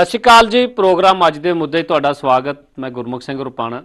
ਸਤਿ ਸ਼੍ਰੀ ਅਕਾਲ ਜੀ, ਪ੍ਰੋਗਰਾਮ ਅੱਜ ਦੇ ਮੁੱਦੇ 'ਤੇ ਤੁਹਾਡਾ ਸਵਾਗਤ। ਮੈਂ ਗੁਰਮੁਖ ਸਿੰਘ ਰੁਪਾਣਾ।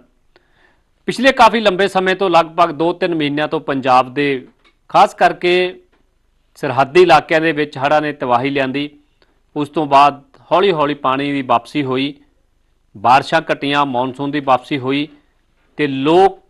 ਪਿਛਲੇ ਕਾਫੀ ਲੰਬੇ ਸਮੇਂ ਤੋਂ ਲਗਭਗ 2-3 ਮਹੀਨਿਆਂ ਤੋਂ ਪੰਜਾਬ ਦੇ, ਖਾਸ ਕਰਕੇ ਸਰਹੱਦੀ ਇਲਾਕਿਆਂ ਦੇ ਵਿੱਚ ਹੜ੍ਹਾਂ ਨੇ ਤਬਾਹੀ ਲਿਆਂਦੀ। ਉਸ ਤੋਂ ਬਾਅਦ ਹੌਲੀ-ਹੌਲੀ ਪਾਣੀ ਦੀ ਵਾਪਸੀ ਹੋਈ। ਬਾਰਿਸ਼ਾਂ ਘਟੀਆਂ, ਮੌਨਸੂਨ ਦੀ ਵਾਪਸੀ ਹੋਈ ਤੇ ਲੋਕ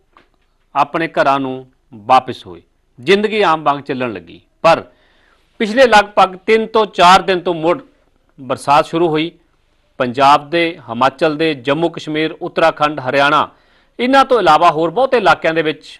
ਆਪਣੇ ਘਰਾਂ ਨੂੰ ਵਾਪਸ ਹੋਏ। ਜ਼ਿੰਦਗੀ ਆਮ ਵਾਂਗ ਚੱਲਣ ਲੱਗੀ। ਪਰ ਪਿਛਲੇ ਲਗਭਗ 3 ਤੋਂ 4 ਦਿਨ ਤੋਂ ਮੁੜ ਬਰਸਾਤ ਸ਼ੁਰੂ ਹੋਈ। ਪੰਜਾਬ ਦੇ, ਹਿਮਾਚਲ ਦੇ, ਜੰਮੂ ਕਸ਼ਮੀਰ, ਉੱਤਰਾਖੰਡ, ਹਰਿਆਣਾ, ਇਹਨਾਂ ਤੋਂ ਇਲਾਵਾ ਹੋਰ ਬਹੁਤੇ ਇਲਾਕਿਆਂ ਦੇ ਵਿੱਚ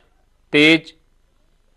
ਤੇਜ਼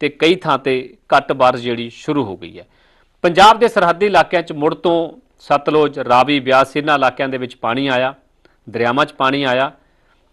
ਤੇ ਕਈ ਥਾਂ ਤੇ ਘੱਟ ਬਾਰਿਸ਼ ਜਿਹੜੀ ਸ਼ੁਰੂ ਹੋ ਗਈ ਹੈ। ਪੰਜਾਬ ਦੇ ਸਰਹੱਦੀ ਇਲਾਕਿਆਂ 'ਚ ਮੁੜ ਤੋਂ ਸਤਲੁਜ, ਰਾਵੀ, ਬਿਆਸ ਇਹਨਾਂ ਇਲਾਕਿਆਂ ਦੇ ਵਿੱਚ ਪਾਣੀ ਆਇਆ, ਦਰਿਆਵਾਂ 'ਚ ਪਾਣੀ ਆਇਆ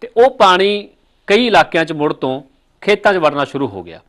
ਤੇ ਉਹ ਪਾਣੀ ਕਈ ਇਲਾਕਿਆਂ 'ਚ ਮੁੜ ਤੋਂ ਖੇਤਾਂ 'ਚ ਵੜਨਾ ਸ਼ੁਰੂ ਹੋ ਗਿਆ।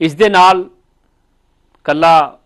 ਇਸ ਦੇ ਨਾਲ ਕੱਲਾ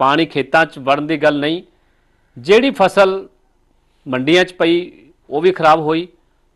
ਪਾਣੀ ਖੇਤਾਂ 'ਚ ਵੜਨ ਦੀ ਗੱਲ ਨਹੀਂ, ਜਿਹੜੀ ਫਸਲ ਮੰਡੀਆਂ 'ਚ ਪਈ, ਉਹ ਵੀ ਖਰਾਬ ਹੋਈ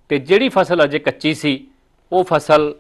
ਤੇ ਜਿਹੜੀ ਫਸਲ ਅਜੇ ਕੱਚੀ ਸੀ, ਉਹ ਫਸਲ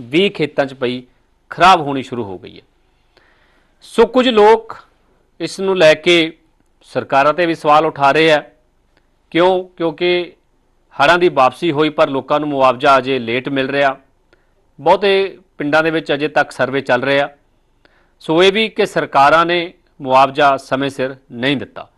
ਵੀ ਖੇਤਾਂ 'ਚ ਪਈ, ਖਰਾਬ ਹੋਣੀ ਸ਼ੁਰੂ ਹੋ ਗਈ ਹੈ। ਸੋ ਕੁਝ ਲੋਕ ਇਸ ਨੂੰ ਲੈ ਕੇ ਸਰਕਾਰਾਂ ਤੇ ਵੀ ਸਵਾਲ ਉਠਾ ਰਹੇ ਆ। ਕਿਉਂ? ਕਿਉਂਕਿ ਹੜ੍ਹਾਂ ਦੀ ਵਾਪਸੀ ਹੋਈ, ਪਰ ਲੋਕਾਂ ਨੂੰ ਮੁਆਵਜ਼ਾ ਅਜੇ ਲੇਟ ਮਿਲ ਰਿਹਾ। ਬਹੁਤੇ ਪਿੰਡਾਂ ਦੇ ਵਿੱਚ ਅਜੇ ਤੱਕ ਸਰਵੇ ਚੱਲ ਰਿਹਾ ਸੋ ਇਹ ਵੀ ਕਿ ਸਰਕਾਰਾਂ ਨੇ ਮੁਆਵਜ਼ਾ ਸਮੇਂ ਸਿਰ ਨਹੀਂ ਦਿੱਤਾ।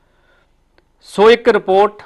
ਸੋ ਇੱਕ ਰਿਪੋਰਟ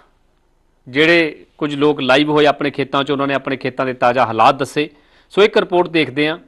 ਜਿਹੜੇ ਕੁਝ ਲੋਕ ਲਾਈਵ ਹੋਏ ਆਪਣੇ ਖੇਤਾਂ 'ਚ, ਉਹਨਾਂ ਨੇ ਆਪਣੇ ਖੇਤਾਂ ਦੇ ਤਾਜ਼ਾ ਹਾਲਾਤ ਦੱਸੇ। ਸੋ ਇੱਕ ਰਿਪੋਰਟ ਦੇਖਦੇ ਹਾਂ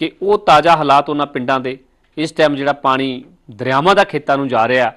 ਕਿ ਉਹ ਤਾਜ਼ਾ ਹਾਲਾਤ ਉਹਨਾਂ ਪਿੰਡਾਂ ਦੇ, ਇਸ ਟਾਈਮ ਜਿਹੜਾ ਪਾਣੀ ਦਰਿਆਵਾਂ ਦਾ ਖੇਤਾਂ ਨੂੰ ਜਾ ਰਿਹਾ,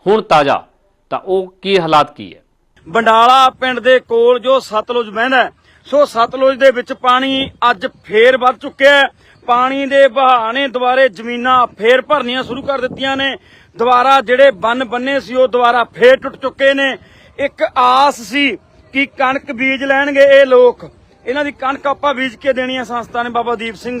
ਹੁਣ ਤਾਜ਼ਾ, ਤਾਂ ਉਹ ਕੀ ਹਾਲਾਤ ਕੀ ਹੈ? ਬੰਡਾਲਾ ਪਿੰਡ ਦੇ ਕੋਲ ਜੋ ਸਤਲੁਜ ਵਹਿੰਦਾ ਸੋ ਸਤਲੁਜ ਦੇ ਵਿੱਚ ਪਾਣੀ ਅੱਜ ਫੇਰ ਵੱਧ ਚੁੱਕਿਆ ਹੈ। ਪਾਣੀ ਦੇ ਵਹਾਅ ਨੇ ਦੁਬਾਰੇ ਜ਼ਮੀਨਾਂ ਫੇਰ ਭਰਨੀਆਂ ਸ਼ੁਰੂ ਕਰ ਦਿੱਤੀਆਂ ਨੇ। ਦੁਬਾਰਾ ਜਿਹੜੇ ਬੰਨ ਬੰਨੇ ਸੀ, ਉਹ ਦੁਬਾਰਾ ਫੇਰ ਟੁੱਟ ਚੁੱਕੇ ਨੇ। ਇੱਕ ਆਸ ਸੀ ਕਿ ਕਣਕ ਬੀਜ ਲੈਣਗੇ ਇਹ ਲੋਕ। ਇਹਨਾਂ ਦੀ ਕਣਕ ਆਪਾਂ ਬੀਜ ਕੇ ਦੇਣੀ ਹੈ ਸੰਸਥਾ ਨੇ, ਬਾਬਾ ਦੀਪ ਸਿੰਘ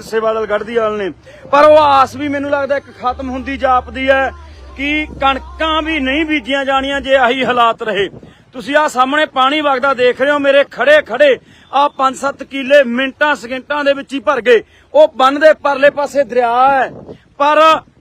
ਸੇਵਾਦਲ ਗੜ੍ਹਦੀ ਨੇ। ਪਰ ਉਹ ਆਸ ਵੀ ਮੈਨੂੰ ਲੱਗਦਾ ਇੱਕ ਖਤਮ ਹੁੰਦੀ ਜਾਪਦੀ ਹੈ ਕਿ ਕਣਕਾਂ ਵੀ ਨਹੀਂ ਬੀਜੀਆਂ ਜਾਣੀਆਂ ਜੇ ਆਹੀ ਹਾਲਾਤ ਰਹੇ। ਤੁਸੀਂ ਆ ਸਾਹਮਣੇ ਪਾਣੀ ਵਗਦਾ ਦੇਖ ਰਹੇ ਹੋ, ਮੇਰੇ ਖੜੇ ਖੜੇ ਆ 5-7 ਕਿਲੇ ਮਿੰਟਾਂ ਸਕਿੰਟਾਂ ਦੇ ਵਿੱਚ ਹੀ ਭਰ ਗਏ। ਉਹ ਬੰਨ ਦੇ ਪਰਲੇ ਪਾਸੇ ਦਰਿਆ ਹੈ, ਪਰ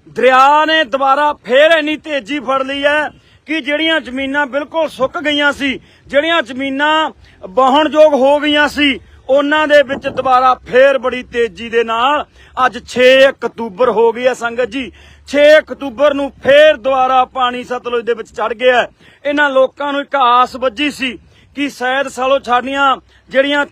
ਦਰਿਆ ਨੇ ਦੁਬਾਰਾ ਫੇਰ ਇੰਨੀ ਤੇਜ਼ੀ ਫੜ ਲਈ ਹੈ ਕਿ ਜਿਹੜੀਆਂ ਜ਼ਮੀਨਾਂ ਬਿਲਕੁਲ ਸੁੱਕ ਗਈਆਂ ਸੀ, ਜਿਹੜੀਆਂ ਜ਼ਮੀਨਾਂ ਵਾਹਣਯੋਗ ਹੋ ਗਈਆਂ ਸੀ, ਉਹਨਾਂ ਦੇ ਵਿੱਚ ਦੁਬਾਰਾ ਫੇਰ ਬੜੀ ਤੇਜ਼ੀ ਦੇ ਨਾਲ ਅੱਜ 6 ਅਕਤੂਬਰ ਹੋ ਗਈ ਹੈ ਸੰਗਤ ਜੀ। 6 ਅਕਤੂਬਰ ਨੂੰ ਫੇਰ ਦੁਬਾਰਾ ਪਾਣੀ ਸਤਲੁਜ ਦੇ ਵਿੱਚ ਚੜ ਗਿਆ ਇਹਨਾਂ ਲੋਕਾਂ ਨੂੰ ਇੱਕ ਆਸ ਵੱਜੀ ਸੀ ਕਿ ਸ਼ਾਇਦ ਸਾਲੋ ਛਾਡੀਆਂ ਜਿਹੜੀਆਂ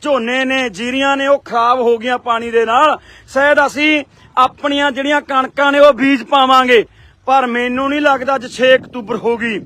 ਝੋਨੇ ਨੇ, ਜੀਰੀਆਂ ਨੇ, ਉਹ ਖਰਾਬ ਹੋ ਗਈਆਂ ਪਾਣੀ ਦੇ ਨਾਲ। ਸ਼ਾਇਦ ਅਸੀਂ ਆਪਣੀਆਂ ਜਿਹੜੀਆਂ ਕਣਕਾਂ ਨੇ, ਉਹ ਬੀਜ ਪਾਵਾਂਗੇ। ਪਰ ਮੈਨੂੰ ਨਹੀਂ ਲੱਗਦਾ ਅੱਜ 6 ਅਕਤੂਬਰ ਹੋ ਗਈ।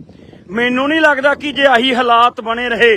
ਮੈਨੂੰ ਨਹੀਂ ਲੱਗਦਾ ਕਿ ਜੇ ਆਹੀ ਹਾਲਾਤ ਬਣੇ ਰਹੇ,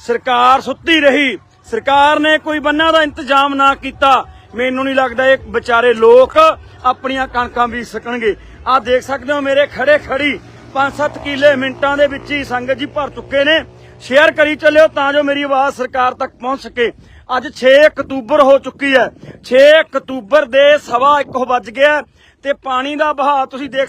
ਸਰਕਾਰ ਸੁੱਤੀ ਰਹੀ, ਸਰਕਾਰ ਨੇ ਕੋਈ ਬੰਨਾ ਦਾ ਇੰਤਜ਼ਾਮ ਨਾ ਕੀਤਾ, ਮੈਨੂੰ ਨਹੀਂ ਲੱਗਦਾ ਇਹ ਵਿਚਾਰੇ ਲੋਕ ਆਪਣੀਆਂ ਕਣਕਾਂ ਬੀਜ ਸਕਣਗੇ। ਆਹ ਦੇਖ ਸਕਦੇ ਹੋ ਮੇਰੇ ਖੜੇ ਖੜੀ 5-7 ਕਿਲੇ ਮਿੰਟਾਂ ਦੇ ਵਿੱਚ ਹੀ ਸੰਗਤ ਜੀ ਭਰ ਚੁੱਕੇ ਨੇ। ਸ਼ੇਅਰ ਕਰੀ ਚੱਲਿਓ ਤਾਂ ਜੋ ਮੇਰੀ ਆਵਾਜ਼ ਸਰਕਾਰ ਤੱਕ ਪਹੁੰਚ ਸਕੇ। ਅੱਜ 6 ਅਕਤੂਬਰ ਹੋ ਚੁੱਕੀ ਹੈ। 6 ਅਕਤੂਬਰ ਦੇ ਸਵਾ 1 ਵੱਜ ਗਿਆ ਤੇ ਪਾਣੀ ਦਾ ਬਹਾਅ ਤੁਸੀਂ ਦੇਖ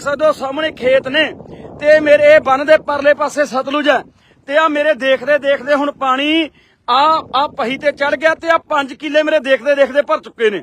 ਸਕਦੇ ਹੋ, ਸਾਹਮਣੇ ਖੇਤ ਨੇ। ਤੇ ਮੇਰੇ ਇਹ ਬੰਨ ਦੇ ਪਰਲੇ ਪਾਸੇ ਸਤਲੁਜ ਹੈ। ਤੇ ਆ ਮੇਰੇ ਦੇਖਦੇ ਦੇਖਦੇ ਹੁਣ ਪਾਣੀ ਆ ਆ ਪਹੀ ਤੇ ਚੜ ਗਿਆ ਤੇ ਆ 5 ਕਿੱਲੇ ਮੇਰੇ ਦੇਖਦੇ ਦੇਖਦੇ ਭਰ ਚੁੱਕੇ ਨੇ।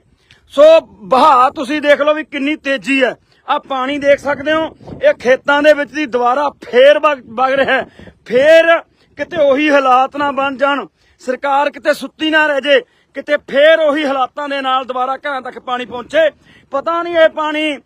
ਸੋ ਵਹਾਅ ਤੁਸੀਂ ਦੇਖ ਲਓ ਵੀ ਕਿੰਨੀ ਤੇਜ਼ੀ ਹੈ। ਆ ਪਾਣੀ ਦੇਖ ਸਕਦੇ ਹੋ, ਇਹ ਖੇਤਾਂ ਦੇ ਵਿੱਚ ਦੀ ਦੁਬਾਰਾ ਫੇਰ ਵਗ ਵਗ ਰਿਹਾ ਹੈ। ਫੇਰ ਕਿਤੇ ਉਹੀ ਹਾਲਾਤ ਨਾ ਬਣ ਜਾਣ। ਸਰਕਾਰ ਕਿਤੇ ਸੁੱਤੀ ਨਾ ਰਹਿ ਜੇ। ਕਿਤੇ ਫੇਰ ਉਹੀ ਹਾਲਾਤਾਂ ਦੇ ਨਾਲ ਦੁਬਾਰਾ ਘਰਾਂ ਤੱਕ ਪਾਣੀ ਪਹੁੰਚੇ। ਪਤਾ ਨਹੀਂ ਇਹ ਪਾਣੀ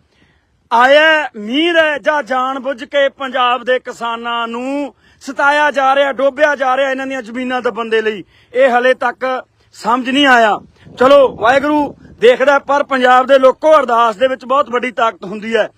ਆਇਆ ਮੀਂਹ ਹੈ ਜਾਂ ਜਾਣ ਬੁੱਝ ਕੇ ਪੰਜਾਬ ਦੇ ਕਿਸਾਨਾਂ ਨੂੰ ਸਤਾਇਆ ਜਾ ਰਿਹਾ, ਡੋਬਿਆ ਜਾ ਰਿਹਾ ਇਹਨਾਂ ਦੀਆਂ ਜ਼ਮੀਨਾਂ ਦੱਬਣ ਦੇ ਲਈ। ਇਹ ਹਲੇ ਤੱਕ ਸਮਝ ਨਹੀਂ ਆਇਆ। ਚਲੋ, ਵਾਹਿਗੁਰੂ ਦੇਖਦਾ ਪਰ ਪੰਜਾਬ ਦੇ ਲੋਕੋ ਅਰਦਾਸ ਦੇ ਵਿੱਚ ਬਹੁਤ ਵੱਡੀ ਤਾਕਤ ਹੁੰਦੀ ਹੈ।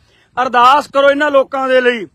ਅਰਦਾਸ ਕਰੋ ਇਹਨਾਂ ਲੋਕਾਂ ਦੇ ਲਈ।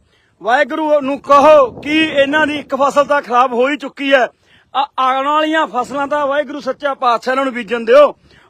ਵਾਹਿਗੁਰੂ ਨੂੰ ਕਹੋ ਕਿ ਇਹਨਾਂ ਦੀ ਇੱਕ ਫਸਲ ਤਾਂ ਖਰਾਬ ਹੋ ਹੀ ਚੁੱਕੀ ਹੈ। ਆ ਆਉਣ ਵਾਲੀਆਂ ਫਸਲਾਂ ਤਾਂ ਵਾਹਿਗੁਰੂ ਸੱਚਾ ਪਾਤਸ਼ਾਹ ਇਹਨਾਂ ਨੂੰ ਬੀਜਣ ਦਿਓ।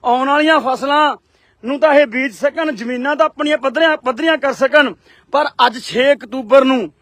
ਆਉਣ ਵਾਲੀਆਂ ਫਸਲਾਂ ਨੂੰ ਤਾਂ ਇਹ ਬੀਜ ਸਕਣ, ਜ਼ਮੀਨਾਂ ਤਾਂ ਆਪਣੀਆਂ ਪੱਧਰੀਆਂ ਪੱਧਰੀਆਂ ਕਰ ਸਕਣ, ਪਰ ਅੱਜ 6 ਅਕਤੂਬਰ ਨੂੰ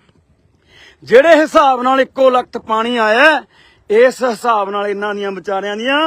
ਜਿਹੜੇ ਹਿਸਾਬ ਨਾਲ ਇੱਕੋ ਲਖਤ ਪਾਣੀ ਆਇਆ, ਇਸ ਹਿਸਾਬ ਨਾਲ ਇਹਨਾਂ ਦੀਆਂ ਵਿਚਾਰਿਆਂ ਦੀਆਂ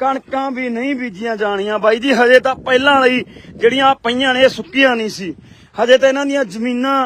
ਕਣਕਾਂ ਵੀ ਨਹੀਂ ਬੀਜੀਆਂ ਜਾਣੀਆਂ। ਬਾਈ ਜੀ, ਹਜੇ ਤਾਂ ਪਹਿਲਾਂ ਲਈ ਜਿਹੜੀਆਂ ਪਈਆਂ ਨੇ, ਇਹ ਸੁੱਕੀਆਂ ਨਹੀਂ ਸੀ। ਹਜੇ ਤਾਂ ਇਹਨਾਂ ਦੀਆਂ ਜ਼ਮੀਨਾਂ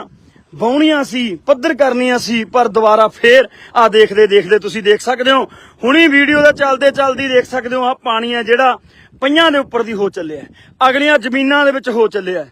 ਵਾਹੁਣੀਆਂ ਸੀ, ਪੱਧਰ ਕਰਨੀਆਂ ਸੀ, ਪਰ ਦੁਬਾਰਾ ਫੇਰ ਆ ਦੇਖਦੇ ਦੇਖਦੇ ਤੁਸੀਂ ਦੇਖ ਸਕਦੇ ਹੋ। ਹੁਣੀ ਵੀਡੀਓ ਦਾ ਚੱਲਦੇ ਚੱਲਦੀ ਦੇਖ ਸਕਦੇ ਹੋ ਆ ਪਾਣੀ ਹੈ ਜਿਹੜਾ ਪਈਆਂ ਦੇ ਉੱਪਰ ਦੀ ਹੋ ਚੱਲਿਆ ਅਗਲੀਆਂ ਜ਼ਮੀਨਾਂ ਦੇ ਵਿੱਚ ਹੋ ਚੱਲਿਆ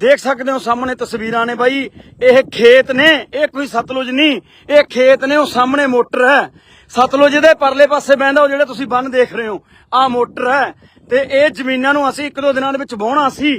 ਦੇਖ ਸਕਦੇ ਹੋ ਸਾਹਮਣੇ ਤਸਵੀਰਾਂ ਨੇ ਬਾਈ, ਇਹ ਖੇਤ ਨੇ, ਇਹ ਕੋਈ ਸਤਲੁਜ ਨਹੀਂ, ਇਹ ਖੇਤ ਨੇ, ਉਹ ਸਾਹਮਣੇ ਮੋਟਰ ਹੈ। ਸਤਲੁਜ ਦੇ ਪਰਲੇ ਪਾਸੇ ਬਹਿੰਦਾ ਉਹ ਜਿਹੜੇ ਤੁਸੀਂ ਬੰਨ ਦੇਖ ਰਹੇ ਹੋ, ਆਹ ਮੋਟਰ ਹੈ। ਤੇ ਇਹ ਜ਼ਮੀਨਾਂ ਨੂੰ ਅਸੀਂ ਇੱਕ ਦੋ ਦਿਨਾਂ ਦੇ ਵਿੱਚ ਵਾਹੁਣਾ ਸੀ।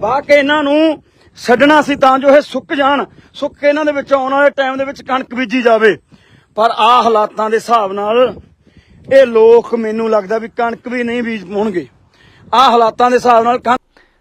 ਵਾਹ ਕੇ ਇਹਨਾਂ ਨੂੰ ਛੱਡਣਾ ਸੀ ਤਾਂ ਜੋ ਇਹ ਸੁੱਕ ਜਾਣ, ਸੁੱਕ ਕੇ ਇਹਨਾਂ ਦੇ ਵਿੱਚ ਆਉਣ ਵਾਲੇ ਟਾਈਮ ਦੇ ਵਿੱਚ ਕਣਕ ਬੀਜੀ ਜਾਵੇ। ਪਰ ਆ ਹਾਲਾਤਾਂ ਦੇ ਹਿਸਾਬ ਨਾਲ ਇਹ ਲੋਕ ਮੈਨੂੰ ਲੱਗਦਾ ਵੀ ਕਣਕ ਵੀ ਨਹੀਂ ਬੀਜ ਪਾਉਣਗੇ। ਆ ਹਾਲਾਤਾਂ ਦੇ ਹਿਸਾਬ ਨਾਲ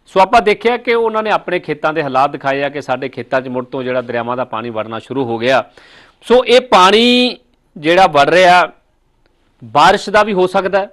ਸੋ ਆਪਾਂ ਦੇਖਿਆ ਕਿ ਉਹਨਾਂ ਨੇ ਆਪਣੇ ਖੇਤਾਂ ਦੇ ਹਾਲਾਤ ਦਿਖਾਏ ਆ ਕਿ ਸਾਡੇ ਖੇਤਾਂ 'ਚ ਮੁੜ ਤੋਂ ਜਿਹੜਾ ਦਰਿਆਵਾਂ ਦਾ ਪਾਣੀ ਵੜਨਾ ਸ਼ੁਰੂ ਹੋ ਗਿਆ। ਸੋ ਇਹ ਪਾਣੀ ਜਿਹੜਾ ਵੜ ਰਿਹਾ, ਬਾਰਿਸ਼ ਦਾ ਵੀ ਹੋ ਸਕਦਾ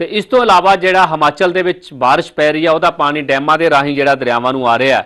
ਤੇ ਇਸ ਤੋਂ ਇਲਾਵਾ ਜਿਹੜਾ ਹਿਮਾਚਲ ਦੇ ਵਿੱਚ ਬਾਰਿਸ਼ ਪੈ ਰਹੀ ਆ, ਉਹਦਾ ਪਾਣੀ ਡੈਮਾਂ ਦੇ ਰਾਹੀਂ ਜਿਹੜਾ ਦਰਿਆਵਾਂ ਨੂੰ ਆ ਰਿਹਾ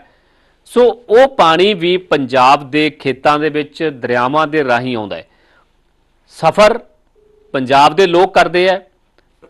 ਸੋ ਉਹ ਪਾਣੀ ਵੀ ਪੰਜਾਬ ਦੇ ਖੇਤਾਂ ਦੇ ਵਿੱਚ ਦਰਿਆਵਾਂ ਦੇ ਰਾਹੀਂ ਆਉਂਦਾ ਹੈ। ਸਫਰ ਪੰਜਾਬ ਦੇ ਲੋਕ ਕਰਦੇ ਆ,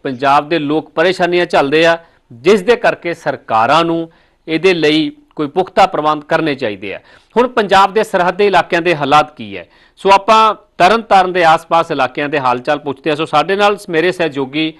ਪੰਜਾਬ ਦੇ ਲੋਕ ਪਰੇਸ਼ਾਨੀਆਂ ਝੱਲਦੇ ਆ, ਜਿਸ ਦੇ ਕਰਕੇ ਸਰਕਾਰਾਂ ਨੂੰ ਇਹਦੇ ਲਈ ਕੋਈ ਪੁਖਤਾ ਪ੍ਰਬੰਧ ਕਰਨੇ ਚਾਹੀਦੇ ਆ। ਹੁਣ ਪੰਜਾਬ ਦੇ ਸਰਹੱਦੀ ਇਲਾਕਿਆਂ ਦੇ ਹਾਲਾਤ ਕੀ ਹੈ? ਸੋ ਆਪਾਂ ਤਰਨਤਾਰਨ ਦੇ ਆਸ-ਪਾਸ ਇਲਾਕਿਆਂ ਦੇ ਹਾਲਚਾਲ ਪੁੱਛਦੇ ਆ। ਸੋ ਸਾਡੇ ਨਾਲ ਮੇਰੇ ਸਹਿਯੋਗੀ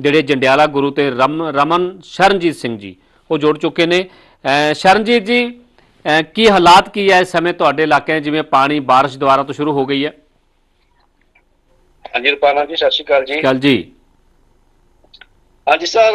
ਜਿਹੜੇ ਜੰਡਿਆਲਾ ਗੁਰੂ ਤੇ ਰਮ- ਰਮਨ ਸ਼ਰਨਜੀਤ ਸਿੰਘ ਜੀ, ਉਹ ਜੁੜ ਚੁੱਕੇ ਨੇ। ਸ਼ਰਨਜੀਤ ਜੀ ਕੀ ਹਾਲਾਤ ਕੀ ਹੈ ਇਸ ਸਮੇਂ ਤੁਹਾਡੇ ਇਲਾਕਿਆਂ 'ਚ ਜਿਵੇਂ ਪਾਣੀ ਬਾਰਿਸ਼ ਦੁਆਰਾ ਤੋਂ ਸ਼ੁਰੂ ਹੋ ਗਈ ਹੈ। ਹਾਂਜੀ ਰੁਪਾਨਾ ਜੀ ਸਤਿ ਸ਼੍ਰੀ ਅਕਾਲ ਜੀ। ਚੱਲ ਜੀ। ਹਾਂਜੀ ਸਰ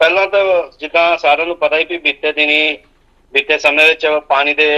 ਪਹਿਲਾਂ ਤਾਂ ਜਿੱਦਾਂ ਸਾਰਿਆਂ ਨੂੰ ਪਤਾ ਹੀ ਵੀ ਬੀਤੇ ਦਿਨੀ ਬੀਤੇ ਸਮੇਂ ਵਿੱਚ ਪਾਣੀ ਦੇ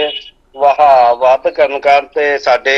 ਵਹਾਅ ਵੱਧ ਕਰਨ ਕਾਰਨ ਤੇ ਸਾਡੇ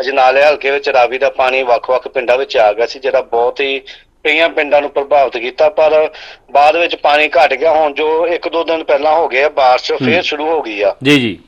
ਅਜਨਾਲੇ ਹਲਕੇ ਵਿੱਚ ਰਾਵੀ ਦਾ ਪਾਣੀ ਵੱਖ-ਵੱਖ ਪਿੰਡਾਂ ਵਿੱਚ ਆ ਗਿਆ ਸੀ ਜਿਹੜਾ ਬਹੁਤ ਹੀ ਕਈਆਂ ਪਿੰਡਾਂ ਨੂੰ ਪ੍ਰਭਾਵਿਤ ਕੀਤਾ ਪਰ ਬਾਅਦ ਵਿੱਚ ਪਾਣੀ ਘਟ ਗਿਆ। ਹੁਣ ਜੋ ਇੱਕ ਦੋ ਦਿਨ ਪਹਿਲਾਂ ਹੋ ਗਏ ਆ, ਬਾਰਿਸ਼ ਫੇਰ ਸ਼ੁਰੂ ਹੋ ਗਈ ਆ। ਜੀ ਜੀ।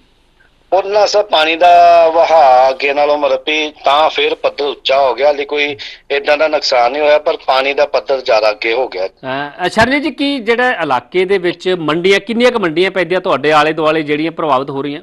ਉਹਦੇ ਨਾਲ ਸਰ ਪਾਣੀ ਦਾ ਵਹਾਅ ਅੱਗੇ ਨਾਲੋਂ ਮਤਲਬ ਵੀ ਤਾਂ ਫੇਰ ਪੱਧਰ ਉੱਚਾ ਹੋ ਗਿਆ ਹਾਲੇ ਕੋਈ ਇਦਾਂ ਦਾ ਨੁਕਸਾਨ ਨਹੀਂ ਹੋਇਆ ਪਰ ਪਾਣੀ ਦਾ ਪੱਧਰ ਜ਼ਿਆਦਾ ਅੱਗੇ ਹੋ ਗਿਆ। ਅਹ ਸ਼ਰਨੀ ਜੀ ਕੀ ਜਿਹੜਾ ਇਲਾਕੇ ਦੇ ਵਿੱਚ ਮੰਡੀਆਂ ਕਿੰਨੀਆਂ ਕੁ ਮੰਡੀਆਂ ਪੈਂਦੀਆਂ ਤੁਹਾਡੇ ਆਲੇ ਦੁਆਲੇ ਜਿਹੜੀਆਂ ਪ੍ਰਭਾਵਿਤ ਹੋ ਰਹੀਆਂ?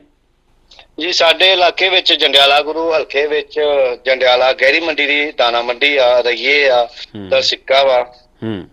ਜੀ ਸਾਡੇ ਇਲਾਕੇ ਵਿੱਚ ਜੰਡਿਆਲਾ ਗੁਰੂ ਹਲਕੇ ਵਿੱਚ ਜੰਡਿਆਲਾ ਗਹਿਰੀ ਮੰਡੀ ਦੀ ਦਾਣਾ ਮੰਡੀ ਆ ਰਈਏ ਆ ਹੂੰ। ਤੇ ਸਿੱਕਾ ਵਾ ਹੂੰ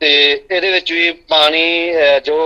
ਤੇ ਇਹਦੇ ਵਿੱਚ ਵੀ ਪਾਣੀ ਜੋ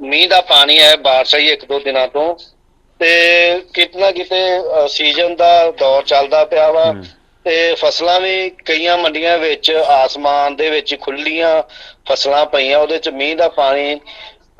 ਮੀਂਹ ਦਾ ਪਾਣੀ ਹੈ ਬਾਰਿਸ਼ ਆਈ ਇੱਕ ਦੋ ਦਿਨਾਂ ਤੋਂ ਤੇ ਕਿਤਨਾ ਕਿਤੇ ਸੀਜ਼ਨ ਦਾ ਦੌਰ ਚੱਲਦਾ ਪਿਆ ਵਾ ਹੂੰ। ਤੇ ਫਸਲਾਂ ਵੀ ਕਈਆਂ ਮੰਡੀਆਂ ਵਿੱਚ ਆਸਮਾਨ ਦੇ ਵਿੱਚ ਖੁੱਲੀਆਂ ਫਸਲਾਂ ਪਈਆਂ ਉਹਦੇ ਚ ਮੀਂਹ ਦਾ ਪਾਣੀ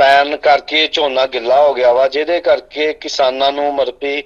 ਪੈਣ ਕਰਕੇ ਝੋਨਾ ਗਿੱਲਾ ਹੋ ਗਿਆ ਵਾ ਜਿਹਦੇ ਕਰਕੇ ਕਿਸਾਨਾਂ ਨੂੰ ਮਰਪੀ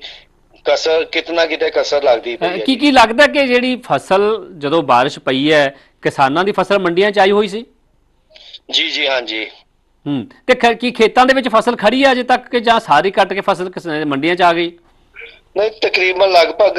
ਕਸਰ ਕਿਤਨਾ ਕਿਤੇ ਕਸਰ ਲੱਗਦੀ ਪਈ ਹੈ ਕੀ ਕੀ ਲੱਗਦਾ ਕਿ ਜਿਹੜੀ ਫਸਲ ਜਦੋਂ ਬਾਰਿਸ਼ ਪਈ ਹੈ ਕਿਸਾਨਾਂ ਦੀ ਫਸਲ ਮੰਡੀਆਂ 'ਚ ਆਈ ਹੋਈ ਸੀ? ਜੀ ਜੀ ਹਾਂਜੀ ਹੂੰ ਤੇ ਕੀ ਖੇਤਾਂ ਦੇ ਵਿੱਚ ਫਸਲ ਖੜੀ ਹੈ ਅਜੇ ਤੱਕ ਕਿ ਜਾਂ ਸਾਰੀ ਕੱਟ ਕੇ ਫਸਲ ਮੰਡੀਆਂ 'ਚ ਆ ਗਈ? ਨਹੀਂ ਤਕਰੀਬਨ ਲਗਭਗ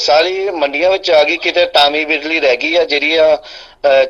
ਸਾਰੀ ਮੰਡੀਆਂ ਵਿੱਚ ਆ ਗਈ ਕਿਤੇ ਟਾਮੀ ਬਿਜਲੀ ਰਹਿ ਗਈ ਆ ਜਿਹੜੀ ਆ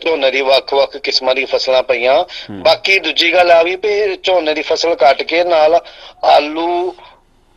ਝੋਨੇ ਦੀ ਵੱਖ-ਵੱਖ ਕਿਸਮਾਂ ਦੀ ਫਸਲਾਂ ਪਈਆਂ। ਬਾਕੀ ਦੂਜੀ ਗੱਲ ਆ ਵੀ ਵੀ ਝੋਨੇ ਦੀ ਫਸਲ ਕੱਟ ਕੇ ਨਾਲ ਆਲੂ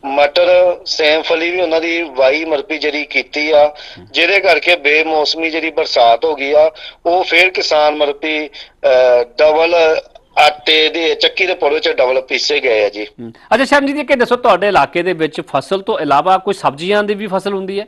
ਮਟਰ ਸੇਮਫਲੀ ਵੀ ਉਹਨਾਂ ਦੀ ਵਾਈ ਮਰਪੀ ਜਿਹੜੀ ਕੀਤੀ ਆ ਜਿਹਦੇ ਕਰਕੇ ਬੇਮੌਸਮੀ ਜਿਹੜੀ ਬਰਸਾਤ ਹੋ ਗਈ ਆ ਉਹ ਫੇਰ ਕਿਸਾਨ ਮਰਪੀ ਡਬਲ ਆਟੇ ਦੇ ਚੱਕੀ ਦੇ ਪੁੜ ਵਿੱਚ ਡਬਲ ਪੀਸੇ ਗਏ ਆ ਜੀ। ਅੱਛਾ ਸ਼ਰਨਜੀਤ ਜੀ ਕਿ ਦੱਸੋ ਤੁਹਾਡੇ ਇਲਾਕੇ ਦੇ ਵਿੱਚ ਫਸਲ ਤੋਂ ਇਲਾਵਾ ਕੋਈ ਸਬਜ਼ੀਆਂ ਦੀ ਵੀ ਫਸਲ ਹੁੰਦੀ ਹੈ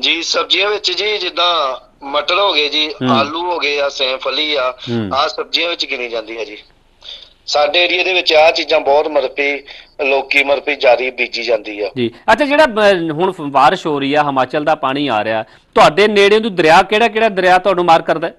ਜੀ ਸਬਜ਼ੀਆਂ ਵਿੱਚ ਜੀ ਜਿੱਦਾਂ ਮਟਰ ਹੋ ਗਏ ਜੀ ਹੂੰ। ਆਲੂ ਹੋ ਗਏ ਆ ਸੈਂਫਲੀ ਆ ਹੂੰ। ਆ ਸਬਜ਼ੀਆਂ ਵਿੱਚ ਗਿਣੀ ਜਾਂਦੀ ਹੈ ਜੀ ਸਾਡੇ ਏਰੀਆ ਦੇ ਵਿੱਚ ਆ ਚੀਜ਼ਾਂ ਬਹੁਤ ਮਰਪੀ ਲੋਕੀ ਮਰਪੀ ਜਾਰੀ ਬੀਜੀ ਜਾਂਦੀ ਆ ਜੀ ਅੱਛਾ ਜਿਹੜਾ ਬ- ਹੁਣ ਫ- ਬਾਰਿਸ਼ ਹੋ ਰਹੀ ਆ ਹਿਮਾਚਲ ਦਾ ਪਾਣੀ ਆ ਰਿਹਾ ਤੁਹਾਡੇ ਨੇੜੇ ਨੂੰ ਦਰਿਆ ਕਿਹੜਾ ਕਿਹੜਾ ਦਰਿਆ ਤੁਹਾਨੂੰ ਮਾਰ ਕਰਦਾ ਹੈ?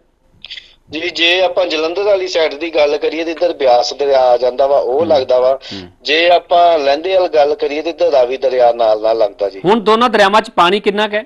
ਜੀ ਜੇ ਆਪਾਂ ਜਲੰਧਰ ਵਾਲੀ ਸਾਈਡ ਦੀ ਗੱਲ ਕਰੀਏ ਤੇ ਇੱਧਰ ਬਿਆਸ ਦਰਿਆ ਆ ਜਾਂਦਾ ਵਾ ਉਹ ਲੱਗਦਾ ਵਾ। ਜੇ ਆਪਾਂ ਲਹਿੰਦੇ ਵਾਲ ਗੱਲ ਕਰੀਏ ਤੇ ਇੱਧਰ ਰਾਵੀ ਦਰਿਆ ਨਾਲ ਨਾਲ ਲੱਗਦਾ ਜੀ। ਹੁਣ ਦੋਨਾਂ ਦਰਿਆਵਾਂ 'ਚ ਪਾਣੀ ਕਿੰਨਾ ਕੁ ਹੈ?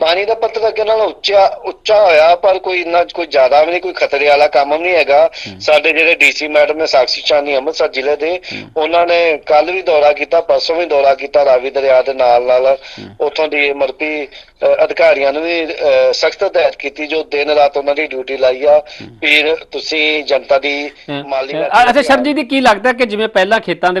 ਪਾਣੀ ਦਾ ਪੱਧਰ ਅੱਗੇ ਨਾਲ ਉੱਚਾ ਉੱਚਾ ਹੋਇਆ ਪਰ ਕੋਈ ਇੰਨਾ ਕੋਈ ਜ਼ਿਆਦਾ ਵੀ ਨਹੀਂ ਕੋਈ ਖਤਰੇ ਵਾਲਾ ਕੰਮ ਵੀ ਨਹੀਂ ਹੈਗਾ। ਸਾਡੇ ਜਿਹੜੇ ਡੀਸੀ ਮੈਡਮ ਨੇ ਸਾਕਸ਼ੀ ਚਾਨੀ ਅੰਮ੍ਰਿਤਸਰ ਜ਼ਿਲ੍ਹੇ ਦੇ ਉਹਨਾਂ ਨੇ ਕੱਲ ਵੀ ਦੌਰਾ ਕੀਤਾ ਪਰਸੋਂ ਵੀ ਦੌਰਾ ਕੀਤਾ ਰਾਵੀ ਦਰਿਆ ਦੇ ਨਾਲ ਨਾਲ। ਉੱਥੋਂ ਦੀ ਮਰਪੀ ਅ, ਅਧਿਕਾਰੀਆਂ ਨੂੰ ਵੀ ਸਖਤ ਹਦਾਇਤ ਕੀਤੀ ਜੋ ਦਿਨ ਰਾਤ ਉਹਨਾਂ ਦੀ ਡਿਊਟੀ ਲਾਈ ਆ। ਫਿਰ ਤੁਸੀਂ ਜਨਤਾ ਦੀ ਮਾਲੀ ਅੱਛਾ ਸ਼ਰਨਜੀਤ ਜੀ ਕੀ ਲੱਗਦਾ ਕਿ ਜਿਵੇਂ ਪਹਿਲਾਂ ਖੇਤਾਂ ਦੇ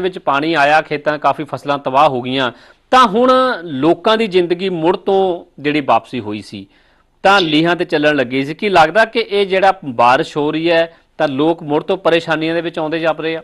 ਵਿੱਚ ਪਾਣੀ ਆਇਆ ਖੇਤਾਂ ਕਾਫੀ ਫਸਲਾਂ ਤਬਾਹ ਹੋ ਗਈਆਂ ਤਾਂ ਹੁਣ ਲੋਕਾਂ ਦੀ ਜ਼ਿੰਦਗੀ ਮੁੜ ਤੋਂ ਜਿਹੜੀ ਵਾਪਸੀ ਹੋਈ ਸੀ ਤਾਂ ਲੀਹਾਂ ਤੇ ਚੱਲਣ ਲੱਗੀ ਸੀ। ਕੀ ਲੱਗਦਾ ਕਿ ਇਹ ਜਿਹੜਾ ਬਾਰਿਸ਼ ਹੋ ਰਹੀ ਹੈ ਤਾਂ ਲੋਕ ਮੁੜ ਤੋਂ ਪਰੇਸ਼ਾਨੀਆਂ ਦੇ ਵਿੱਚ ਆਉਂਦੇ ਜਾਪ ਰਹੇ ਆ?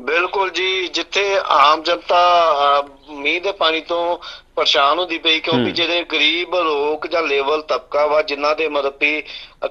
ਬਿਲਕੁਲ ਜੀ ਜਿੱਥੇ ਆਮ ਜਨਤਾ ਮੀਂਹ ਦੇ ਪਾਣੀ ਤੋਂ ਪਰੇਸ਼ਾਨ ਹੁੰਦੀ ਪਈ ਕਿਉਂਕਿ। ਜਿਹੜੇ ਗਰੀਬ ਲੋਕ ਜਾਂ ਲੇਵਲ ਤਬਕਾ ਵਾ ਜਿਨ੍ਹਾਂ ਦੇ ਮਤਲਬ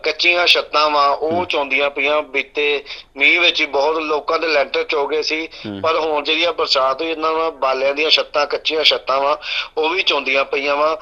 ਕੱਚੀਆਂ ਛੱਤਾਂ ਵਾ ਉਹ ਚੌਂਦੀਆਂ ਪਈਆਂ ਬੀਤੇ ਮੀਂਹ ਵਿੱਚ ਬਹੁਤ ਲੋਕਾਂ ਦੇ ਲੈਂਟਰ ਚੋ ਗਏ ਸੀ। ਪਰ ਹੁਣ ਜਿਹੜੀ ਆ ਬਰਸਾਤ ਹੋਈ ਇਹਨਾਂ ਨਾਲ ਬਾਲਿਆਂ ਦੀਆਂ ਛੱਤਾਂ ਕੱਚੀਆਂ ਛੱਤਾਂ ਵਾ ਉਹ ਵੀ ਚੌਂਦੀਆਂ ਪਈਆਂ ਵਾ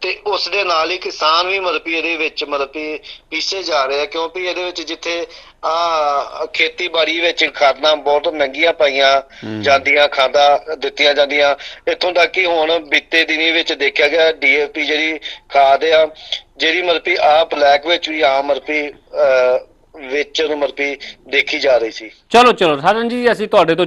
ਤੇ ਉਸ ਦੇ ਨਾਲ ਹੀ ਕਿਸਾਨ ਵੀ ਮਤਲਬ ਇਹਦੇ ਵਿੱਚ ਮਤਲਬ ਵੀ ਪੀਸੇ ਜਾ ਰਹੇ ਆ ਕਿਉਂਕਿ ਇਹਦੇ ਵਿੱਚ ਜਿੱਥੇ ਆ ਖੇਤੀਬਾੜੀ ਵਿੱਚ ਖਾਦਾਂ ਬਹੁਤ ਮਹਿੰਗੀਆਂ ਪਾਈਆਂ। ਜਾਂਦੀਆਂ ਖਾਦਾਂ ਦਿੱਤੀਆਂ ਜਾਂਦੀਆਂ। ਇੱਥੋਂ ਤੱਕ ਕਿ ਹੁਣ ਬੀਤੇ ਦਿਨੀ ਵਿੱਚ ਦੇਖਿਆ ਗਿਆ ਡੀਏਪੀ ਜਿਹੜੀ ਖਾਦ ਆ ਜਿਹੜੀ ਮਤਲਬ ਕਿ ਆ ਬਲੈਕ ਵਿੱਚ ਵੀ ਆਮ ਅਹ, ਵਿੱਚ ਨੂੰ ਕਿ ਦੇਖੀ ਜਾ ਰਹੀ ਸੀ। ਚਲੋ ਚਲੋ। ਸਾਰਨ ਜੀ ਅਸੀਂ ਤੁਹਾਡੇ ਤੋਂ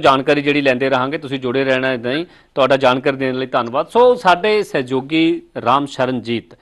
ਜਾਣਕਾਰੀ ਜਿਹੜੀ ਲੈਂਦੇ ਰਹਾਂਗੇ ਤੁਸੀਂ ਜੁੜੇ ਰਹਿਣਾ ਇਦਾਂ ਹੀ। ਤੁਹਾਡਾ ਜਾਣਕਾਰੀ ਦੇਣ ਲਈ ਧੰਨਵਾਦ। ਸੋ ਸਾਡੇ ਸਹਿਯੋਗੀ ਰਾਮ ਸ਼ਰਨਜੀਤ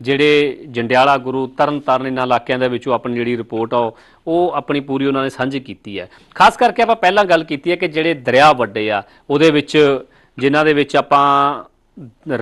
ਜਿਹੜੇ ਜੰਡਿਆਲਾ ਗੁਰੂ ਤਰਨ ਤਾਰਨ ਇਹਨਾਂ ਇਲਾਕਿਆਂ ਦੇ ਵਿੱਚੋਂ ਆਪਣੀ ਜਿਹੜੀ ਰਿਪੋਰਟ ਆ ਉਹ- ਉਹ ਆਪਣੀ ਪੂਰੀ ਉਹਨਾਂ ਨੇ ਸਾਂਝੀ ਕੀਤੀ ਹੈ। ਖਾਸ ਕਰਕੇ ਆਪਾਂ ਪਹਿਲਾਂ ਗੱਲ ਕੀਤੀ ਹੈ ਕਿ ਜਿਹੜੇ ਦਰਿਆ ਵੱਡੇ ਆ, ਉਹਦੇ ਵਿੱਚ ਜਿਨ੍ਹਾਂ ਦੇ ਵਿੱਚ ਆਪਾਂ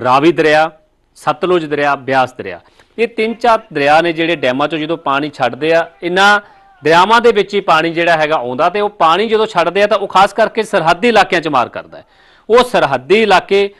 ਰਾਵੀ ਦਰਿਆ, ਸਤਲੁਜ ਦਰਿਆ, ਬਿਆਸ ਦਰਿਆ। ਇਹ ਤਿੰਨ ਚਾਰ ਦਰਿਆ ਨੇ ਜਿਹੜੇ ਡੈਮਾਂ ਚੋਂ ਜਦੋਂ ਪਾਣੀ ਛੱਡਦੇ ਆ, ਇਹਨਾਂ ਦਰਿਆਵਾਂ ਦੇ ਵਿੱਚ ਹੀ ਪਾਣੀ ਜਿਹੜਾ ਹੈਗਾ ਆਉਂਦਾ ਤੇ ਉਹ ਪਾਣੀ ਜਦੋਂ ਛੱਡਦੇ ਆ ਤਾਂ ਉਹ ਖਾਸ ਕਰਕੇ ਸਰਹੱਦੀ ਇਲਾਕਿਆਂ 'ਚ ਮਾਰ ਕਰਦਾ ਹੈ। ਉਹ ਸਰਹੱਦੀ ਇਲਾਕੇ,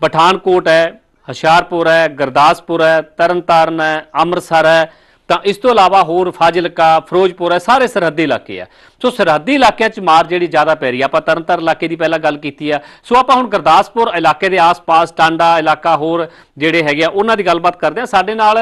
ਪਠਾਨਕੋਟ ਹੈ ਹੁਸ਼ਿਆਰਪੁਰ ਹੈ, ਗੁਰਦਾਸਪੁਰ ਹੈ, ਤਰਨਤਾਰਨ ਹੈ, ਅੰਮ੍ਰਿਤਸਰ ਹੈ, ਤਾਂ ਇਸ ਤੋਂ ਇਲਾਵਾ ਹੋਰ ਫਾਜ਼ਿਲਕਾ, ਫਿਰੋਜ਼ਪੁਰ ਹੈ, ਸਾਰੇ ਸਰਹੱਦੀ ਇਲਾਕੇ ਆ। ਸੋ ਸਰਹੱਦੀ ਇਲਾਕਿਆਂ 'ਚ ਮਾਰ ਜਿਹੜੀ ਜ਼ਿਆਦਾ ਪੈ ਰਹੀ ਆ, ਆਪਾਂ ਤਰਨਤਾਰਨ ਇਲਾਕੇ ਦੀ ਪਹਿਲਾਂ ਗੱਲ ਕੀਤੀ ਆ। ਸੋ ਆਪਾਂ ਹੁਣ ਗੁਰਦਾਸਪੁਰ ਇਲਾਕੇ ਦੇ ਆਸ-ਪਾਸ ਟਾਂਡਾ ਇਲਾਕਾ ਹੋਰ ਜਿਹੜੇ ਹੈਗੇ ਆ, ਉਹਨਾਂ ਦੀ ਗੱਲਬਾਤ ਕਰਦੇ ਆ। ਸਾਡੇ ਨਾਲ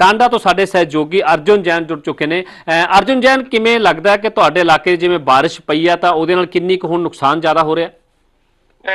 ਟਾਂਡਾ ਤੋਂ ਸਾਡੇ ਸਹਿਯੋਗੀ ਅਰਜੁਨ ਜੈਨ ਜੁੜ ਚੁੱਕੇ ਨੇ। ਅਰਜੁਨ ਜੈਨ, ਕਿਵੇਂ ਲੱਗਦਾ ਕਿ ਤੁਹਾਡੇ ਇਲਾਕੇ ਜਿਵੇਂ ਬਾਰਿਸ਼ ਪਈ ਆ, ਤਾਂ ਉਹਦੇ ਨਾਲ ਕਿੰਨੀ ਕੁ ਹੁਣ ਨੁਕਸਾਨ ਜ਼ਿਆਦਾ ਹੋ ਰਿਹਾ?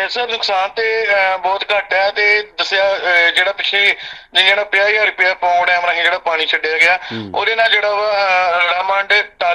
ਸਰ ਨੁਕਸਾਨ ਤੇ ਬਹੁਤ ਘੱਟ ਹੈ ਤੇ ਦੱਸਿਆ ਜਿਹੜਾ ਪਿਛਲੇ ਦਿਨ ਜਿਹੜਾ 50000 ਰੁਪਏ ਪਾਉਣ ਡੈਮ ਰਾਹੀਂ ਜਿਹੜਾ ਪਾਣੀ ਛੱਡਿਆ ਗਿਆ ਉਹਦੇ ਨਾਲ ਜਿਹੜਾ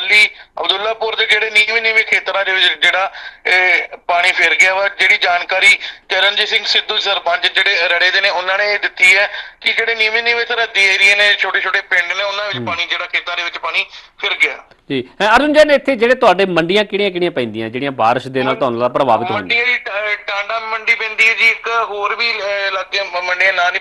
ਟਾਲੀ ਅਬਦੁੱਲਾਪੁਰ ਦੇ ਜਿਹੜੇ ਨੀਵੇਂ ਨੀਵੇਂ ਖੇਤਰਾਂ ਦੇ ਵਿੱਚ ਜਿਹੜਾ ਇਹ, ਪਾਣੀ ਫਿਰ ਗਿਆ ਵਾ ਜਿਹੜੀ ਜਾਣਕਾਰੀ ਚਰਨਜੀਤ ਸਿੰਘ ਸਿੱਧੂ ਸਰਪੰਚ ਜਿਹੜੇ ਰੜੇ ਦੇ ਨੇ ਉਹਨਾਂ ਨੇ ਇਹ ਦਿੱਤੀ ਹੈ ਕਿ ਜਿਹੜੇ ਨੀਵੇਂ ਨੀਵੇਂ ਸਰਹੱਦੀ ਏਰੀਏ ਨੇ ਛੋਟੇ ਛੋਟੇ ਪਿੰਡ ਨੇ ਉਹਨਾਂ ਵਿੱਚ ਪਾਣੀ ਜਿਹੜਾ ਖੇਤਾਂ ਦੇ ਵਿੱਚ ਪਾਣੀ ਫਿਰ ਗਿਆ। ਜੀ। ਅਰਜੁਨ ਜੈਨ ਇੱਥੇ ਜਿਹੜੇ ਤੁਹਾਡੇ ਮੰਡੀਆਂ ਕਿਹੜੀਆਂ ਕਿਹੜੀਆਂ ਪੈਂਦੀਆਂ? ਜਿਹੜੀਆਂ ਬਾਰਿਸ਼ ਦੇ ਨਾਲ ਤੁਹਾਨੂੰ ਲੱਗਦਾ ਪ੍ਰਭਾਵਿਤ ਹੋਣਗੀਆਂ ਮੰਡੀ ਜਿਹੜੀ ਟਾ- ਟਾਂਡਾ ਮੰਡੀ ਪੈਂਦੀ ਹੈ ਜੀ ਇੱਕ ਹੋਰ ਵੀ ਇਲਾਕੇ ਮੰਡੀਆਂ ਨਾਂ ਨਹੀਂ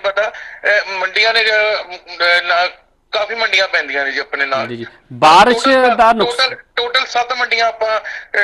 ਪਤਾ। ਮੰਡੀਆਂ ਨਾ- ਕਾਫੀ ਮੰਡੀਆਂ ਪੈਂਦੀਆਂ ਨੇ ਜੀ ਆਪਣੇ ਨਾਲ। ਜੀ ਜੀ। ਬਾਰਿਸ਼ ਦਾ ਨੁਕਸਾਨ ਟੋਟਲ ਟੋਟਲ 7 ਮੰਡੀਆਂ ਆਪਾਂ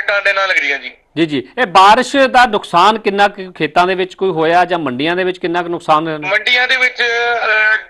ਟਾਂਡੇ ਨਾਲ ਲੱਗਦੀਆਂ ਜੀ। ਜੀ ਜੀ। ਇਹ ਬਾਰਿਸ਼ ਦਾ ਨੁਕਸਾਨ ਕਿੰਨਾ ਕੁ ਖੇਤਾਂ ਦੇ ਵਿੱਚ ਕੋਈ ਹੋਇਆ ਜਾਂ ਮੰਡੀਆਂ ਦੇ ਵਿੱਚ ਕਿੰਨਾ ਕੁ ਨੁਕਸਾਨ ਹੋਇਆ? ਮੰਡੀਆਂ ਦੇ ਵਿੱਚ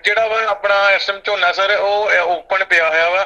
ਜਿਹੜਾ ਵਾ ਆਪਣਾ ਐਸਐਮ ਝੋਨਾ ਸਰ ਉਹ ਓਪਨ ਪਿਆ ਹੋਇਆ ਵਾ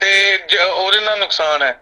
ਤੇ ਉਹਦੇ ਨਾਲ ਨੁਕਸਾਨ ਹੈ।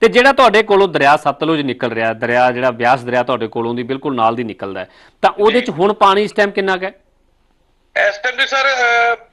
ਤੇ ਜਿਹੜਾ ਤੁਹਾਡੇ ਕੋਲੋਂ ਦਰਿਆ ਸਤਲੁਜ ਨਿਕਲ ਰਿਹਾ ਦਰਿਆ ਜਿਹੜਾ ਬਿਆਸ ਦਰਿਆ ਤੁਹਾਡੇ ਕੋਲੋਂ ਦੀ ਬਿਲਕੁਲ ਨਾਲ ਦੀ ਨਿਕਲਦਾ ਤਾਂ ਉਹਦੇ ਚ ਹੁਣ ਪਾਣੀ ਇਸ ਟਾਈਮ ਕਿੰਨਾ ਕੁ ਹੈ? ਇਸ ਟਾਈਮ ਦੇ ਸਰ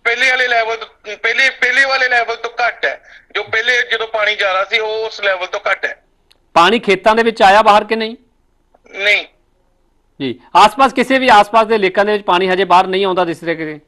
ਪਹਿਲੇ ਵਾਲੇ ਲੈਵਲ ਪਹਿਲੇ ਪਹਿਲੇ ਵਾਲੇ ਲੈਵਲ ਤੋਂ ਘੱਟ ਹੈ। ਜੋ ਪਹਿਲੇ ਜਦੋਂ ਪਾਣੀ ਜ਼ਿਆਦਾ ਸੀ ਉਹ ਉਸ ਲੈਵਲ ਤੋਂ ਘੱਟ ਹੈ। ਪਾਣੀ ਖੇਤਾਂ ਦੇ ਵਿੱਚ ਆਇਆ ਬਾਹਰ ਕਿ ਨਹੀਂ? ਨਹੀਂ। ਜੀ। ਆਸ-ਪਾਸ ਕਿਸੇ ਵੀ ਆਸ-ਪਾਸ ਦੇ ਲੇਕਾਂ ਦੇ ਵਿੱਚ ਪਾਣੀ ਹਜੇ ਬਾਹਰ ਨਹੀਂ ਆਉਂਦਾ ਦਿਸ ਰਿਹਾ ਕਿ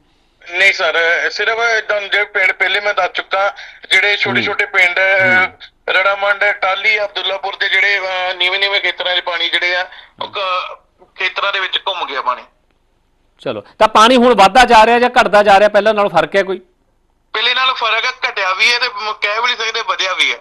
ਨਹੀਂ ਸਰ ਸਿਰਫ ਇਦਾਂ ਜਿਹੜੇ ਪਿੰਡ ਪਹਿਲੇ ਮੈਂ ਦੱਸ ਚੁੱਕਾ ਜਿਹੜੇ ਛੋਟੇ ਛੋਟੇ ਪਿੰਡ ਰੜਾਮੰਡ ਟਾਲੀ ਅਬਦੁੱਲਾਪੁਰ ਦੇ ਜਿਹੜੇ ਨੀਵੇਂ ਨੀਵੇਂ ਖੇਤਰਾਂ 'ਚ ਪਾਣੀ ਜਿਹੜੇ ਆ ਉਹ ਖੇਤਰਾਂ ਦੇ ਵਿੱਚ ਘੁੰਮ ਗਿਆ ਪਾਣੀ। ਚਲੋ ਤਾਂ ਪਾਣੀ ਹੁਣ ਵੱਧਦਾ ਜਾ ਰਿਹਾ ਜਾਂ ਘਟਦਾ ਜਾ ਰਿਹਾ? ਪਹਿਲਾਂ ਨਾਲੋਂ ਫ਼ਰਕ ਹੈ ਕੋਈ? ਪਹਿਲੇ ਨਾਲ ਫ਼ਰਕ ਹੈ ਘਟਿਆ ਵੀ ਹੈ ਤੇ ਕਹਿ ਵੀ ਨਹੀਂ ਸਕਦੇ ਵਧਿਆ ਵੀ ਹੈ।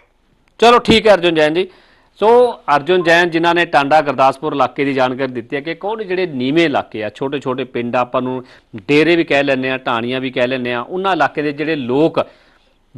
ਚਲੋ ਠੀਕ ਹੈ ਅਰਜੁਨ ਜੈਨ ਜੀ। ਸੋ ਅਰਜੁਨ ਜੈਨ ਜਿਨ੍ਹਾਂ ਨੇ ਟਾਂਡਾ ਗੁਰਦਾਸਪੁਰ ਇਲਾਕੇ ਦੀ ਜਾਣਕਾਰੀ ਦਿੱਤੀ ਹੈ ਕਿ ਕੌਣ ਜਿਹੜੇ ਨੀਵੇਂ ਇਲਾਕੇ ਆ? ਛੋਟੇ ਛੋਟੇ ਪਿੰਡ ਆਪਾਂ ਨੂੰ ਡੇਰੇ ਵੀ ਕਹਿ ਲੈਂਦੇ ਆ ਢਾਣੀਆਂ ਵੀ ਕਹਿ ਲੈਂਦੇ ਆ ਉਹਨਾਂ ਇਲਾਕੇ ਦੇ ਜਿਹੜੇ ਲੋਕ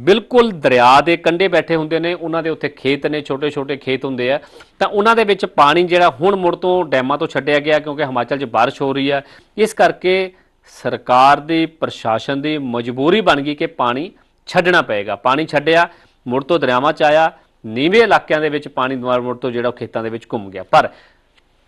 ਬਿਲਕੁਲ ਦਰਿਆ ਦੇ ਕੰਢੇ ਬੈਠੇ ਹੁੰਦੇ ਨੇ, ਉਹਨਾਂ ਦੇ ਉੱਥੇ ਖੇਤ ਨੇ ਛੋਟੇ ਛੋਟੇ ਖੇਤ ਹੁੰਦੇ ਆ। ਤਾਂ ਉਹਨਾਂ ਦੇ ਵਿੱਚ ਪਾਣੀ ਜਿਹੜਾ ਹੁਣ ਮੁੜ ਤੋਂ ਡੈਮਾਂ ਤੋਂ ਛੱਡਿਆ ਗਿਆ ਕਿਉਂਕਿ ਹਿਮਾਚਲ 'ਚ ਬਾਰਿਸ਼ ਹੋ ਰਹੀ ਹੈ ਇਸ ਕਰਕੇ ਸਰਕਾਰ ਦੀ, ਪ੍ਰਸ਼ਾਸਨ ਦੀ ਮਜਬੂਰੀ ਬਣ ਗਈ ਕਿ ਪਾਣੀ ਛੱਡਣਾ ਪਏਗਾ। ਪਾਣੀ ਛੱਡਿਆ, ਮੁੜ ਤੋਂ ਦਰਿਆਵਾਂ 'ਚ ਆਇਆ, ਨੀਵੇਂ ਇਲਾਕਿਆਂ ਦੇ ਵਿੱਚ ਪਾਣੀ ਦੁਬਾਰਾ ਮੁੜ ਤੋਂ ਜਿਹੜਾ ਉਹ ਖੇਤਾਂ ਦੇ ਵਿੱਚ ਘੁੰਮ ਗਿਆ। ਪਰ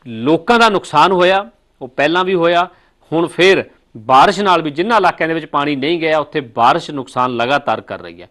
ਲੋਕਾਂ ਦਾ ਨੁਕਸਾਨ ਹੋਇਆ, ਉਹ ਪਹਿਲਾਂ ਵੀ ਹੋਇਆ, ਹੁਣ ਫਿਰ ਬਾਰਿਸ਼ ਨਾਲ ਵੀ ਜਿਨ੍ਹਾਂ ਇਲਾਕਿਆਂ ਦੇ ਵਿੱਚ ਪਾਣੀ ਨਹੀਂ ਗਿਆ, ਉੱਥੇ ਬਾਰਿਸ਼ ਨੁਕਸਾਨ ਲਗਾਤਾਰ ਕਰ ਰਹੀ ਹੈ।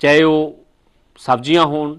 ਚਾਹੇ ਉਹ ਸਬਜ਼ੀਆਂ ਹੋਣ,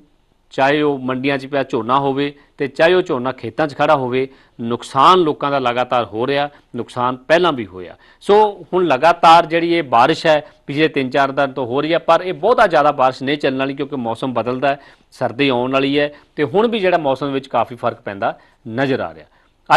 ਚਾਹੇ ਉਹ ਮੰਡੀਆਂ 'ਚ ਪਿਆ ਝੋਨਾ ਹੋਵੇ ਤੇ ਚਾਹੇ ਉਹ ਝੋਨਾ ਖੇਤਾਂ 'ਚ ਖੜਾ ਹੋਵੇ, ਨੁਕਸਾਨ ਲੋਕਾਂ ਦਾ ਲਗਾਤਾਰ ਹੋ ਰਿਹਾ, ਨੁਕਸਾਨ ਪਹਿਲਾਂ ਵੀ ਹੋਇਆ। ਸੋ ਹੁਣ ਲਗਾਤਾਰ ਜਿਹੜੀ ਇਹ ਬਾਰਿਸ਼ ਹੈ, ਪਿਛਲੇ 3-4 ਦਿਨ ਤੋਂ ਹੋ ਰਹੀ ਹੈ, ਪਰ ਇਹ ਬਹੁਤਾ ਜ਼ਿਆਦਾ ਬਾਰਿਸ਼ ਨਹੀਂ ਚੱਲਣ ਵਾਲੀ ਕਿਉਂਕਿ ਮੌਸਮ ਬਦਲਦਾ ਹੈ, ਸਰਦੀ ਆਉਣ ਵਾਲੀ ਹੈ ਤੇ ਹੁਣ ਵੀ ਜਿਹੜਾ ਮੌਸਮ ਵਿੱਚ ਕਾਫੀ ਫ਼ਰਕ ਪੈਂਦਾ ਨਜ਼ਰ ਆ ਰਿਹਾ।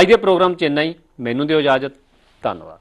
ਅੱਜ ਦੇ ਪ੍ਰੋਗਰਾਮ 'ਚ ਇੰਨਾ ਹੀ। ਮੈਨੂੰ ਦਿਓ ਇਜਾਜ਼ਤ। ਧੰਨਵਾਦ।